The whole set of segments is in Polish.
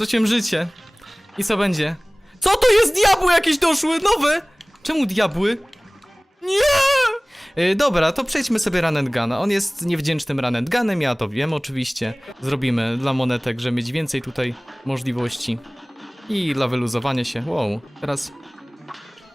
Straciłem życie. I co będzie? Co to jest? Diabły jakieś doszły, nowe! Czemu diabły? Nie! Yy, dobra, to przejdźmy sobie run and guna. On jest niewdzięcznym run and gunem, ja to wiem oczywiście. Zrobimy dla monetek, żeby mieć więcej tutaj możliwości. I dla wyluzowania się. Wow, teraz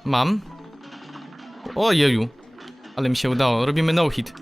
mam. Ojeju. Ale mi się udało. Robimy no hit.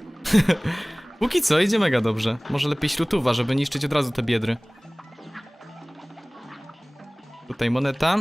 Póki co idzie mega dobrze. Może lepiej śrutuwa, żeby niszczyć od razu te biedry. Tutaj moneta.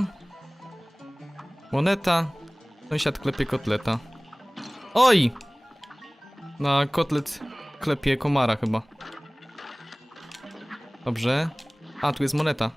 Moneta. Sąsiad klepie kotleta. Oj! Na kotlet klepie komara chyba. Dobrze. A, tu jest moneta.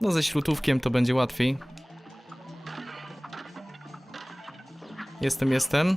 No ze śrutówkiem to będzie łatwiej. Jestem, jestem.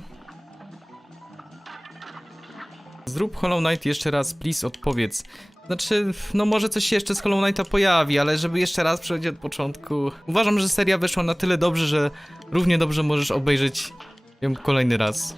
Zrób Hollow Knight jeszcze raz, please odpowiedz. Znaczy, no może coś się jeszcze z Hollow Knighta pojawi, ale żeby jeszcze raz przejść od początku. Uważam, że seria wyszła na tyle dobrze, że równie dobrze możesz obejrzeć ją kolejny raz.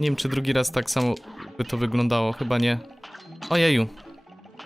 Nie wiem, czy drugi raz tak samo by to wyglądało, chyba nie. Ojeju.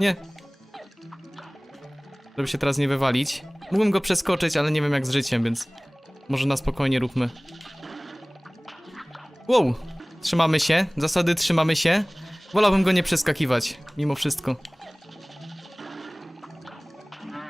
Nie. Żeby się teraz nie wywalić. Mógłbym go przeskoczyć, ale nie wiem jak z życiem, więc może na spokojnie róbmy. Wow! Trzymamy się. Zasady trzymamy się. Wolałbym go nie przeskakiwać, mimo wszystko.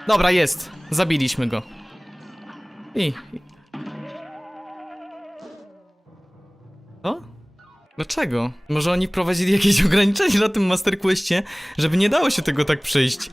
Dobra, jest. Zabiliśmy go. I... O? Dlaczego? Może oni wprowadzili jakieś ograniczenie na tym Master Questie, żeby nie dało się tego tak przejść.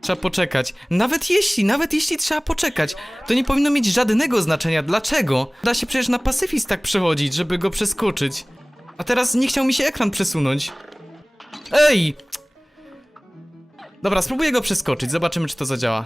Trzeba poczekać. Nawet jeśli, nawet jeśli trzeba poczekać, to nie powinno mieć żadnego znaczenia. Dlaczego? Da się przecież na pacyfizm tak przechodzić, żeby go przeskoczyć. A teraz nie chciał mi się ekran przesunąć. Ej! Dobra, spróbuję go przeskoczyć, zobaczymy czy to zadziała.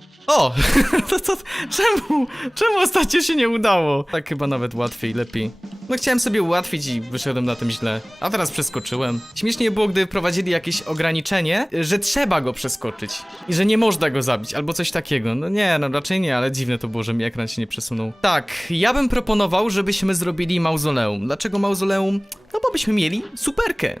O! to, to, czemu? Czemu ostatnio się nie udało? Tak chyba nawet łatwiej, lepiej. No chciałem sobie ułatwić i wyszedłem na tym źle. A teraz przeskoczyłem. Śmiesznie było, gdy wprowadzili jakieś ograniczenie, że trzeba go przeskoczyć. I że nie można go zabić, albo coś takiego. No nie, no raczej nie, ale dziwne to było, że mi ekran się nie przesunął. Tak, ja bym proponował, żebyśmy zrobili mauzoleum. Dlaczego mauzoleum? No bo byśmy mieli superkę.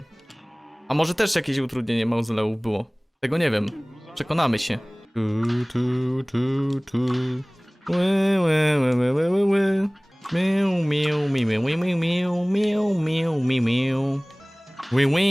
A może też jakieś utrudnienie mauzoleów było? Tego nie wiem. Przekonamy się. Tu, tu, tu, tu. Ły, ły, ły, ły, ły, ły, ły. Miau, miau, miau, miau, miau, miau, miau, miau, miau, miau. Ły, ły.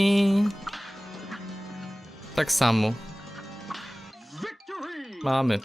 Tak samo. Mamy.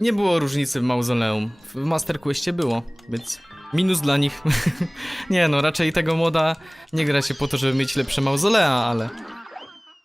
Nie było różnicy w mauzoleum. W Master Questie było, więc minus dla nich. nie no, raczej tego moda nie gra się po to, żeby mieć lepsze mauzolea, ale...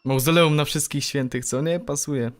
Mauzoleum na wszystkich świętych, co nie? Pasuje.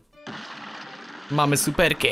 Mamy superkę.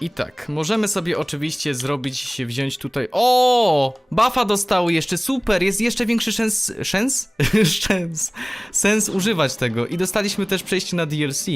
I tak, możemy sobie oczywiście zrobić, wziąć tutaj... O! Buffa dostały jeszcze, super, jest jeszcze większy szans... Szans? szans. Sens używać tego. I dostaliśmy też przejście na DLC,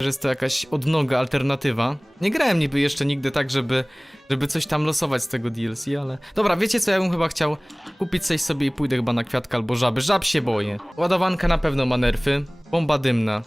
że jest to jakaś odnoga, alternatywa. Nie grałem niby jeszcze nigdy tak, żeby, żeby coś tam losować z tego DLC, ale... Dobra, wiecie co, ja bym chyba chciał kupić coś sobie i pójdę chyba na kwiatka albo żaby. Żab się boję. Ładowanka na pewno ma nerfy. Bomba dymna.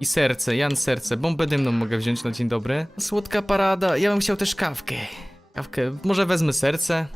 I serce, Jan serce. Bombę dymną mogę wziąć na dzień dobry. Słodka parada. Ja bym chciał też kawkę. Kawkę. Może wezmę serce.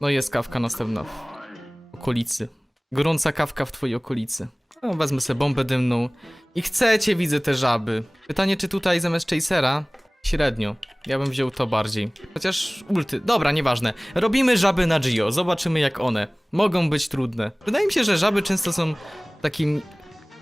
No jest kawka następna w okolicy. Gorąca kawka w twojej okolicy. No, wezmę sobie bombę dymną. I chcecie, widzę te żaby. Pytanie, czy tutaj zamiast Chasera? Średnio. Ja bym wziął to bardziej. Chociaż ulty. Dobra, nieważne. Robimy żaby na Gio. Zobaczymy jak one. Mogą być trudne. Wydaje mi się, że żaby często są takim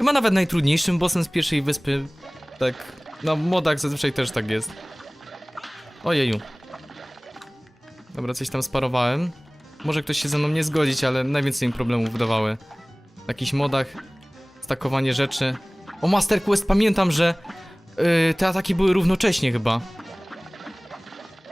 Chyba nawet najtrudniejszym bossem z pierwszej wyspy. Tak. Na modach zazwyczaj też tak jest. Ojeju. Dobra, coś tam sparowałem. Może ktoś się ze mną nie zgodzić, ale najwięcej im problemów wydawały. W jakichś modach. Stakowanie rzeczy. O Master Quest pamiętam, że yy, te ataki były równocześnie chyba.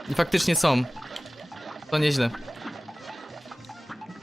I faktycznie są. To nieźle.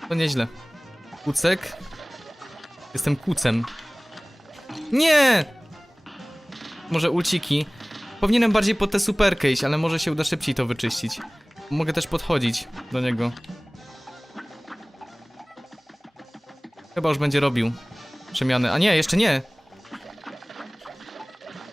To nieźle. Kucek. Jestem kucem. Nie! Może ulciki. Powinienem bardziej pod tę superkę iść, ale może się uda szybciej to wyczyścić. Mogę też podchodzić do niego. Chyba już będzie robił przemiany. A nie, jeszcze nie.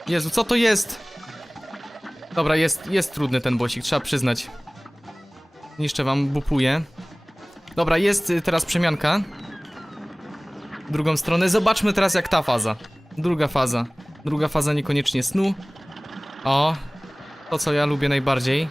Jezu, co to jest? Dobra, jest, jest trudny ten bosik, trzeba przyznać. Niszczę wam, bupuję. Dobra, jest y, teraz przemianka. drugą stronę. Zobaczmy teraz jak ta faza. Druga faza. Druga faza niekoniecznie snu. O, to co ja lubię najbardziej.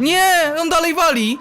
Nie, on dalej wali!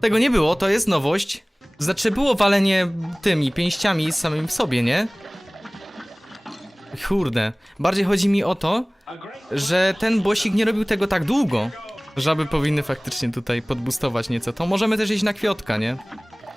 Tego nie było, to jest nowość. Znaczy było walenie tymi pięściami samym w sobie, nie? Kurde. Bardziej chodzi mi o to, że ten bosik nie robił tego tak długo. Żaby powinny faktycznie tutaj podbustować nieco. To możemy też iść na kwiotka, nie?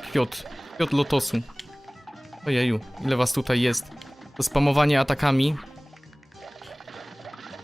Kwiot. Kwiot lotosu. Ojeju, ile was tutaj jest? To spamowanie atakami.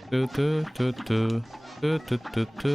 Tu, tu, tu, tu. Tu, tu, tu, tu.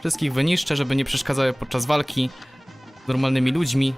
Wszystkich wyniszczę, żeby nie przeszkadzały podczas walki z normalnymi ludźmi.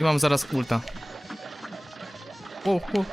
I mam zaraz ulta. O, o.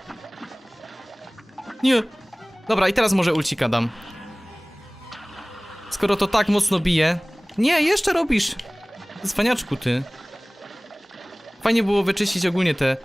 Nie. Dobra, i teraz może ulcika dam. Skoro to tak mocno bije. Nie, jeszcze robisz. Cwaniaczku ty. Fajnie było wyczyścić ogólnie te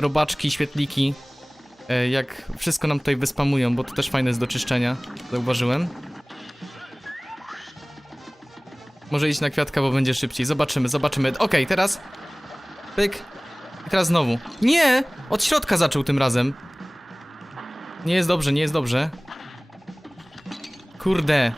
robaczki, świetliki. E, jak wszystko nam tutaj wyspamują, bo to też fajne jest do czyszczenia. Zauważyłem. Może iść na kwiatka, bo będzie szybciej. Zobaczymy, zobaczymy. Okej, teraz. Pyk. I teraz znowu. Nie! Od środka zaczął tym razem. Nie jest dobrze, nie jest dobrze. Kurde.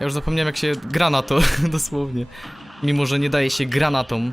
Ja już zapomniałem jak się gra na to, dosłownie. Mimo, że nie daje się granatom.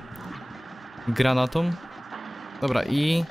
Granatom? Dobra, i...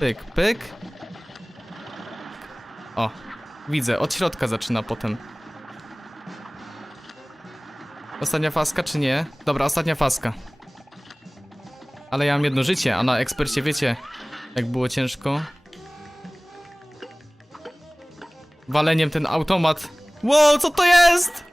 Pyk, pyk. O, widzę, od środka zaczyna potem. Ostatnia faska, czy nie? Dobra, ostatnia faska. Ale ja mam jedno życie, a na ekspercie wiecie, jak było ciężko. Waleniem ten automat. Wow, co to jest?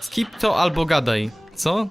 Skip to albo gadaj. Co?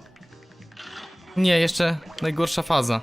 Nie, jeszcze najgorsza faza.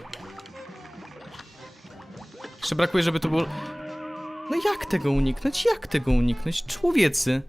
Jeszcze brakuje, żeby to było... No jak tego uniknąć? Jak tego uniknąć? Człowiecy.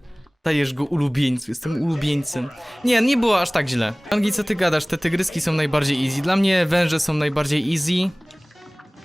Dajesz go ulubieńcu, jestem ulubieńcem. Nie, nie było aż tak źle. Angi, co ty gadasz? Te tygryski są najbardziej easy. Dla mnie węże są najbardziej easy.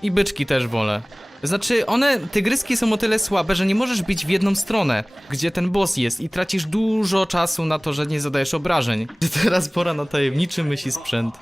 I byczki też wolę. Znaczy, one, tygryski są o tyle słabe, że nie możesz bić w jedną stronę, gdzie ten boss jest i tracisz dużo czasu na to, że nie zadajesz obrażeń. Teraz pora na tajemniczy myśli sprzęt.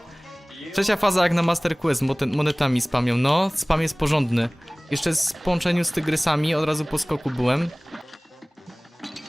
Trzecia faza jak na Master Quest, monetami spamią. No, spam jest porządny. Jeszcze z połączeniu z tygrysami, od razu po skoku byłem.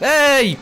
Ej!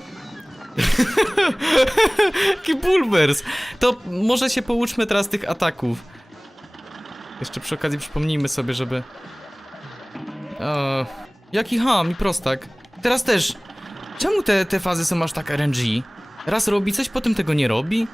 Jaki bulwers! To może się pouczmy teraz tych ataków. Jeszcze przy okazji przypomnijmy sobie, żeby... O, jaki ham i prostak. Teraz też. Czemu te, te fazy są aż tak RNG? Raz robi coś, potem tego nie robi?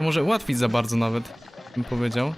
Może ułatwić za bardzo nawet, bym powiedział.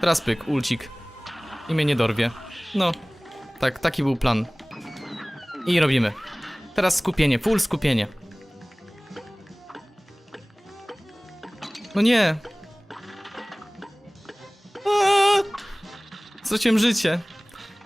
Teraz pyk, ulcik. I mnie nie dorwie. No, tak, taki był plan. I robimy. Teraz skupienie, full skupienie. No nie. Aaa! Straciłem życie.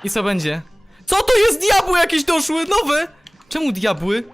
I co będzie? Co to jest? Diabły jakieś doszły, nowe! Czemu diabły?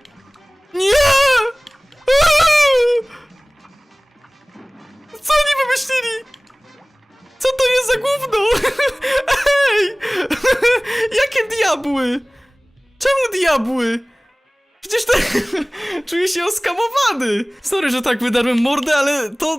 Się oskamowany! Sorry, że tak wydarłem mordę, ale to...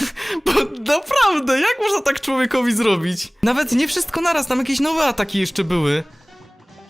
Naprawdę, jak można tak człowiekowi zrobić? Nawet nie wszystko naraz, tam jakieś nowe ataki jeszcze były.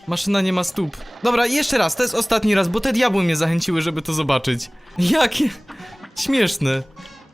Maszyna nie ma stóp. Dobra, jeszcze raz, to jest ostatni raz, bo te diabły mnie zachęciły, żeby to zobaczyć. Jakie... Śmieszne.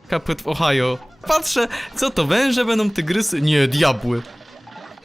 Kapet w Ohio. Patrzę, co to, węże będą tygrysy? Nie, diabły.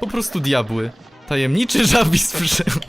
Po prostu diabły. Tajemniczy żabi sprzęt.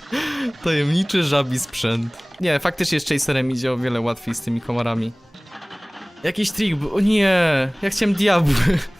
Tajemniczy żabi sprzęt. Nie, faktycznie z Chaserem idzie o wiele łatwiej z tymi komarami. Jakiś trik. O nie, ja chciałem diabły.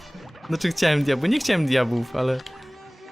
Znaczy chciałem diabły, nie chciałem diabłów, ale...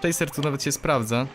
Chaser tu nawet się sprawdza.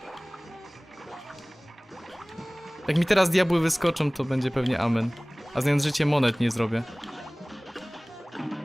Jak mi teraz diabły wyskoczą, to będzie pewnie amen. A znając życie monet nie zrobię.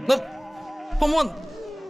No! Pomon...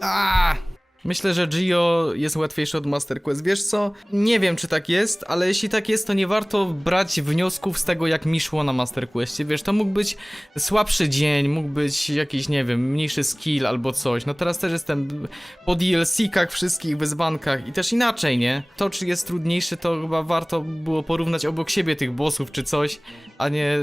Aaaa! Myślę, że Gio jest łatwiejszy od Master Quest. Wiesz co? Nie wiem, czy tak jest, ale jeśli tak jest, to nie warto brać wniosków z tego, jak mi szło na Master Questie. Wiesz, to mógł być słabszy dzień, mógł być jakiś, nie wiem, mniejszy skill albo coś. No teraz też jestem po DLC-kach, wszystkich wyzwankach i też inaczej, nie? To, czy jest trudniejszy, to chyba warto było porównać obok siebie tych bossów czy coś, a nie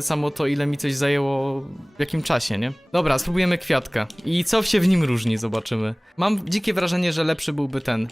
samo to, ile mi coś zajęło w jakim czasie, nie? Dobra, spróbujemy kwiatka. I co się w nim różni, zobaczymy. Mam dzikie wrażenie, że lepszy byłby ten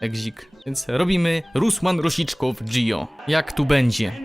egzik. Więc robimy Rusman Rosiczkow Gio. Jak tu będzie?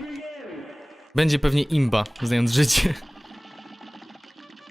Będzie pewnie imba, znając życie.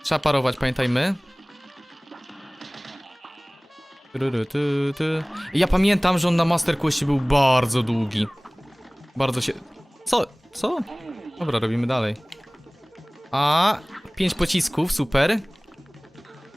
Trzeba parować, pamiętajmy. Ja pamiętam, że on na Master Questie był bardzo długi. Bardzo się... Co? Co? Dobra, robimy dalej. A, pięć pocisków, super.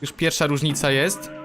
Już pierwsza różnica jest.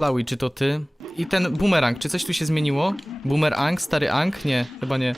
Laui, czy to ty? I ten bumerang, czy coś tu się zmieniło? Boomerang, stary ang? Nie, chyba nie.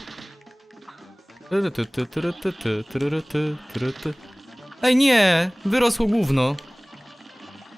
Ej, nie! Wyrosło gówno.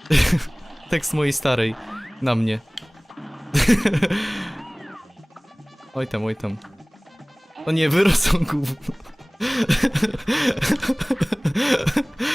Tekst mojej starej. Na mnie. oj tam, oj tam. O nie, wyrosło gówno.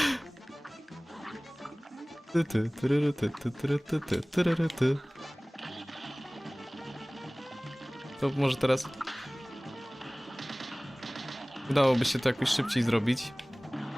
To może teraz... Udałoby się to jakoś szybciej zrobić.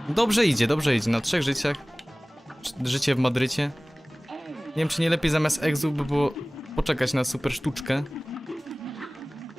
Dobrze idzie, dobrze idzie. Na trzech życiach. Życie w Madrycie. Nie wiem, czy nie lepiej zamiast exu by było poczekać na super sztuczkę.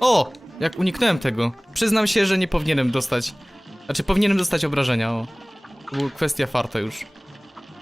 O! Jak uniknąłem tego. Przyznam się, że nie powinienem dostać... Znaczy, powinienem dostać obrażenia, o. Była kwestia farta już.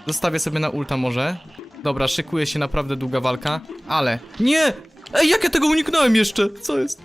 Zostawię sobie na ulta może. Dobra, szykuje się naprawdę długa walka, ale... Nie! Ej, jak ja tego uniknąłem jeszcze? Co jest?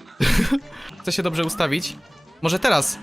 Chcę się dobrze ustawić. Może teraz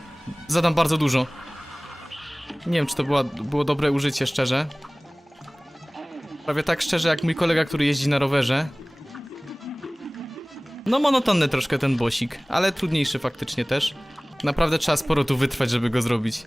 zadam bardzo dużo. Nie wiem, czy to była, było dobre użycie, szczerze. Prawie tak szczerze, jak mój kolega, który jeździ na rowerze. No monotonny troszkę ten bosik, ale trudniejszy faktycznie też. Naprawdę trzeba sporo tu wytrwać, żeby go zrobić.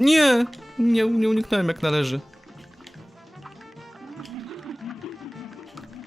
Nie! Nie, nie uniknąłem jak należy.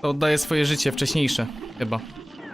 To oddaje swoje życie wcześniejsze, chyba.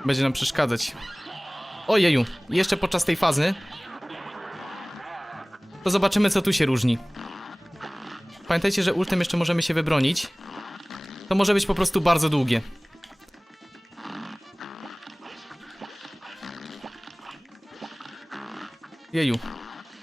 Będzie nam przeszkadzać. Ojeju, jeszcze podczas tej fazy. To zobaczymy, co tu się różni. Pamiętajcie, że ultem jeszcze możemy się wybronić. To może być po prostu bardzo długie. Jeju.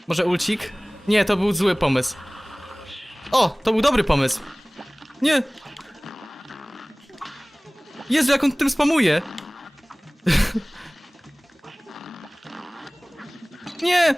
Może ulcik? Nie, to był zły pomysł. O, to był dobry pomysł. Nie. Jezu, jak on tym spamuje. Nie.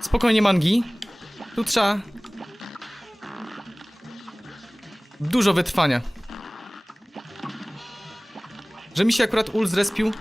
Spokojnie, mangi. Tu trzeba... Dużo wytrwania. Że mi się akurat ul zrespił.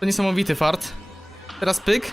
To niesamowity fart. Teraz pyk.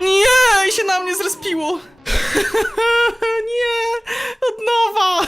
Nie! Się na mnie zrespiło! nie! Od nowa!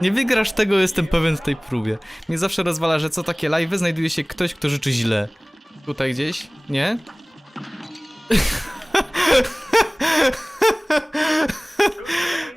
Nie wygrasz tego, jestem pewien w tej próbie. Mnie zawsze rozwala, że co takie live znajduje się ktoś, kto życzy źle. Tutaj gdzieś? Nie?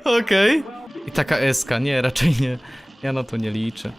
Okej. I taka eska, nie, raczej nie. Ja na to nie liczę.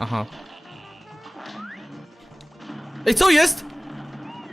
Aha. Ej, co jest?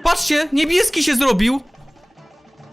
Patrzcie, niebieski się zrobił!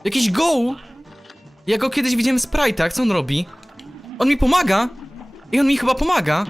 Jakiś go! Ja go kiedyś widziałem w Sprite'ach, co on robi? On mi pomaga! I on mi chyba pomaga!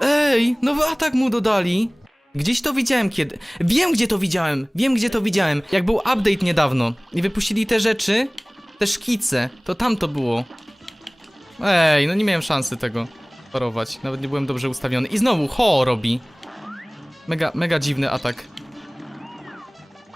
Ej, nowy atak mu dodali! Gdzieś to widziałem kiedy... Wiem gdzie to widziałem! Wiem gdzie to widziałem! Jak był update niedawno i wypuścili te rzeczy, te szkice, to tam to było. Ej, no nie miałem szansy tego parować. Nawet nie byłem dobrze ustawiony. I znowu, ho robi. Mega, mega dziwny atak.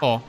O,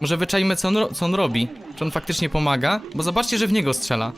może wyczajmy co on, co on robi. Czy on faktycznie pomaga? Bo zobaczcie, że w niego strzela.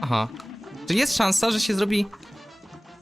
Aha. Czy jest szansa, że się zrobi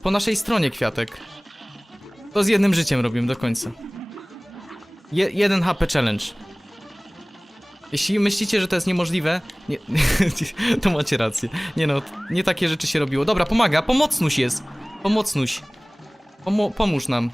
po naszej stronie kwiatek? To z jednym życiem robimy do końca. Je, jeden HP challenge. Jeśli myślicie, że to jest niemożliwe, nie, to macie rację. Nie no, nie takie rzeczy się robiło. Dobra, pomaga, pomocnuś jest. Pomocnuś. Pomo pomóż nam.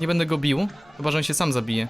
Nie będę go bił, chyba że on się sam zabije.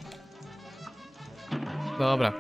Dobra.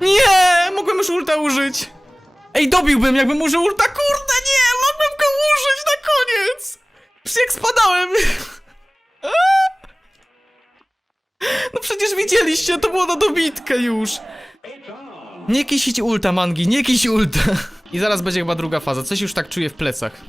Nie! Mogłem już ulta użyć! Ej, dobiłbym, jakbym użył ulta, kurde, nie! Mogłem go użyć na koniec! Przecież spadałem! No przecież widzieliście, to było na dobitkę już! Nie kisić ulta, mangi, nie kisić ulta! I zaraz będzie chyba druga faza, coś już tak czuję w plecach.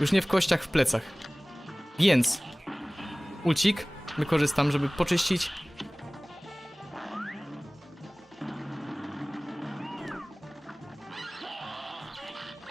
Już nie w kościach, w plecach. Więc... Ulcik wykorzystam, żeby poczyścić.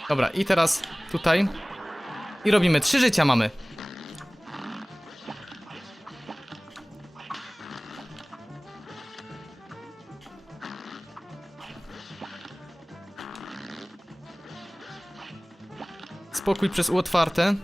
Dobra, i teraz tutaj. I robimy trzy życia mamy. Spokój przez U otwarte.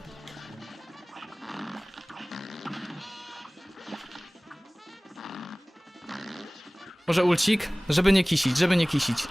Może ulcik? Żeby nie kisić, żeby nie kisić.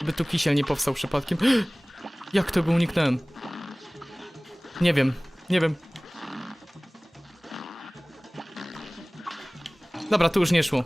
By tu kisiel nie powstał przypadkiem. Jak tego uniknąłem? Nie wiem, nie wiem. Dobra, tu już nie szło.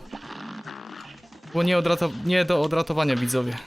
Było nie, nie do odratowania, widzowie.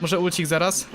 Może ulcik zaraz?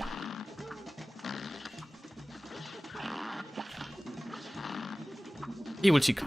I ulcik.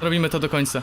Robimy to do końca.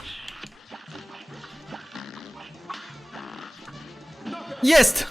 Jest!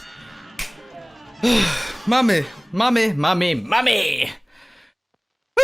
Uff, mamy, mamy, mamy, mamy!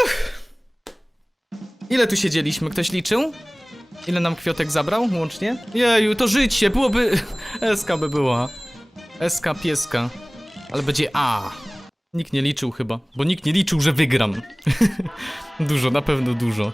Uff. Ile tu siedzieliśmy? Ktoś liczył? Ile nam kwiotek zabrał łącznie? Jeju, to życie, byłoby... SK by była. SK pieska. Ale będzie A. Nikt nie liczył chyba, bo nikt nie liczył, że wygram. dużo, na pewno dużo.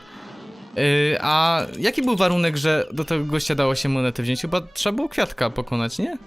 Yy, a jaki był warunek, że do tego gościa dało się monetę wziąć? Chyba trzeba było kwiatka pokonać, nie?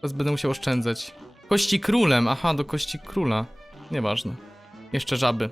Teraz będę musiał oszczędzać. Kości królem, aha, do kości króla. Nieważne. Jeszcze żaby.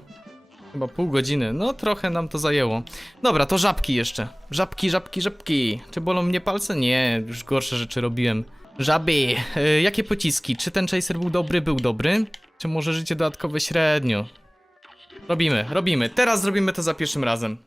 Chyba pół godziny, no trochę nam to zajęło. Dobra, to żabki jeszcze. Żabki, żabki, żabki. Czy bolą mnie palce? Nie, już gorsze rzeczy robiłem. Żaby, yy, jakie pociski? Czy ten chaser był dobry? Był dobry. Czy może życie dodatkowe średnio? Robimy, robimy. Teraz zrobimy to za pierwszym razem.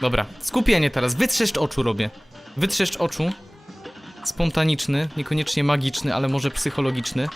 Dobra, skupienie teraz. Wytrzeszcz oczu robię. Wytrzeszcz oczu. Spontaniczny, niekoniecznie magiczny, ale może psychologiczny.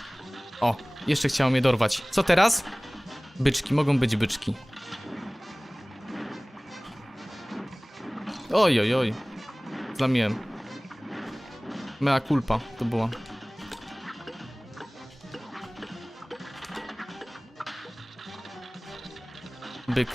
O, jeszcze chciało mnie dorwać. Co teraz? Byczki, mogą być byczki. Oj, oj, oj. Zlamiłem. Mea culpa to była. Byk.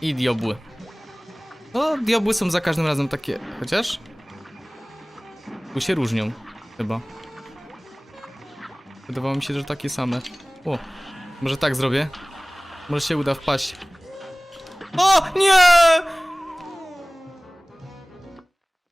I diobły. No, diabły są za każdym razem takie, chociaż... Tu się różnią, chyba. Wydawało mi się, że takie same. O, może tak zrobię? Może się uda wpaść. O, nie!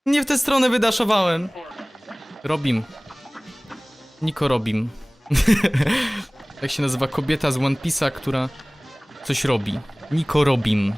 Nie w tę stronę wydaszowałem. Robim. Niko Robim. Jak się nazywa kobieta z One Piece'a, która coś robi. Niko Robim.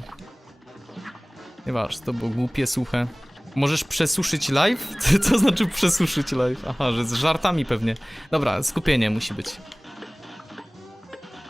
Nieważne, to było głupie, suche. Możesz przesuszyć live? Co znaczy przesuszyć live? Aha, że z żartami pewnie. Dobra, skupienie musi być.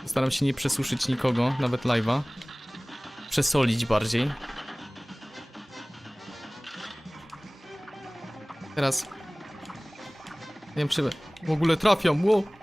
Staram się nie przesuszyć nikogo, nawet live'a. Przesolić bardziej. Teraz. Nie wiem, czy w ogóle trafią. Wow.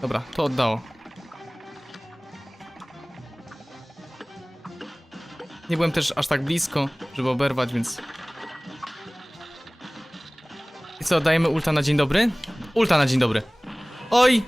Dobra, to oddało. Nie byłem też aż tak blisko, żeby oberwać, więc... I co, dajemy ulta na dzień dobry? Ulta na dzień dobry. Oj!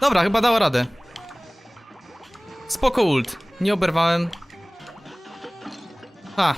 Dobra, chyba dała radę. Spoko ult. Nie oberwałem. A,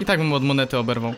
i tak bym od monety oberwał.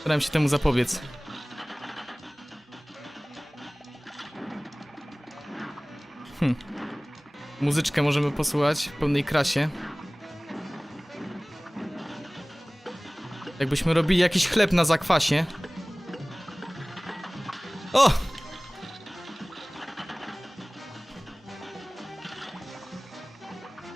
Starałem się temu zapobiec. Hm. Muzyczkę możemy posłuchać w pełnej krasie. Jakbyśmy robili jakiś chleb na zakwasie. O!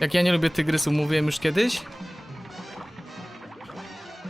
Jak ja nie lubię tygrysów, mówiłem już kiedyś.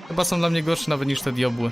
Chyba są dla mnie gorsze nawet niż te diabły.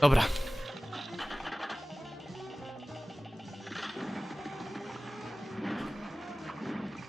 Dobra.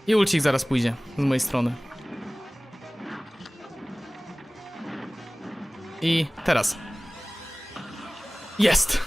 I ulcik zaraz pójdzie z mojej strony. I teraz. Jest!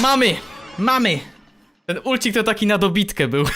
Mamy! Mamy! Ten ulcik to taki na dobitkę był.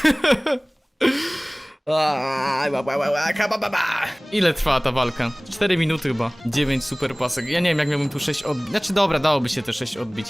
Ile trwała ta walka? 4 minuty chyba. 9 super pasek. Ja nie wiem jak miałbym tu 6 odbić. Znaczy dobra, dałoby się te 6 odbić.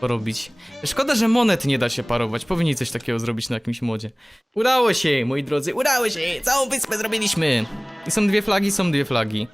Porobić. Szkoda, że monet nie da się parować. Powinni coś takiego zrobić na jakimś modzie. Udało się, moi drodzy, udało się! Całą wyspę zrobiliśmy! I są dwie flagi, są dwie flagi.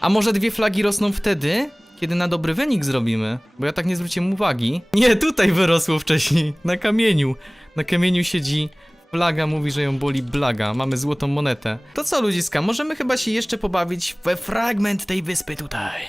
A może dwie flagi rosną wtedy, kiedy na dobry wynik zrobimy? Bo ja tak nie zwróciłem uwagi. Nie, tutaj wyrosło wcześniej, na kamieniu. Na kamieniu siedzi flaga, mówi, że ją boli blaga. Mamy złotą monetę. To co, ludziska, możemy chyba się jeszcze pobawić we fragment tej wyspy tutaj.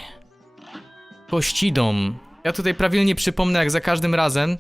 Kościdom. Ja tutaj prawilnie przypomnę, jak za każdym razem,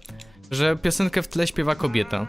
że piosenkę w tle śpiewa kobieta.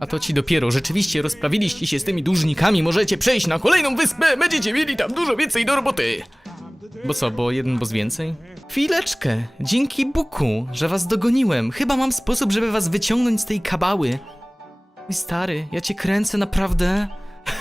A to ci dopiero, rzeczywiście rozprawiliście się z tymi dłużnikami, możecie przejść na kolejną wyspę, będziecie mieli tam dużo więcej do roboty. Bo co, bo jeden boss więcej? Chwileczkę, dzięki Buku, że was dogoniłem. Chyba mam sposób, żeby was wyciągnąć z tej kabały. Mój stary, ja cię kręcę naprawdę.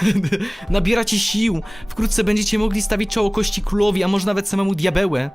Nabieracie sił. Wkrótce będziecie mogli stawić czoło kości królowi, a może nawet samemu diabełę.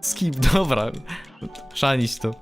Skip, dobra. Szanić to.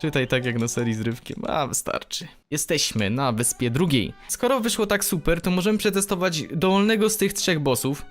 Czytaj tak jak na serii z rywkiem, a wystarczy. Jesteśmy na wyspie drugiej. Skoro wyszło tak super, to możemy przetestować dowolnego z tych trzech bossów.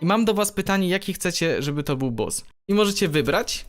I mam do was pytanie, jaki chcecie, żeby to był boss. I możecie wybrać.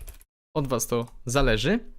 Od was to zależy.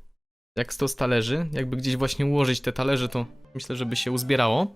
Jak to z talerzy, jakby gdzieś właśnie ułożyć te talerze, to myślę, żeby się uzbierało.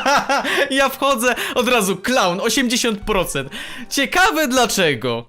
ja wchodzę od razu, clown, 80%. Ciekawe dlaczego.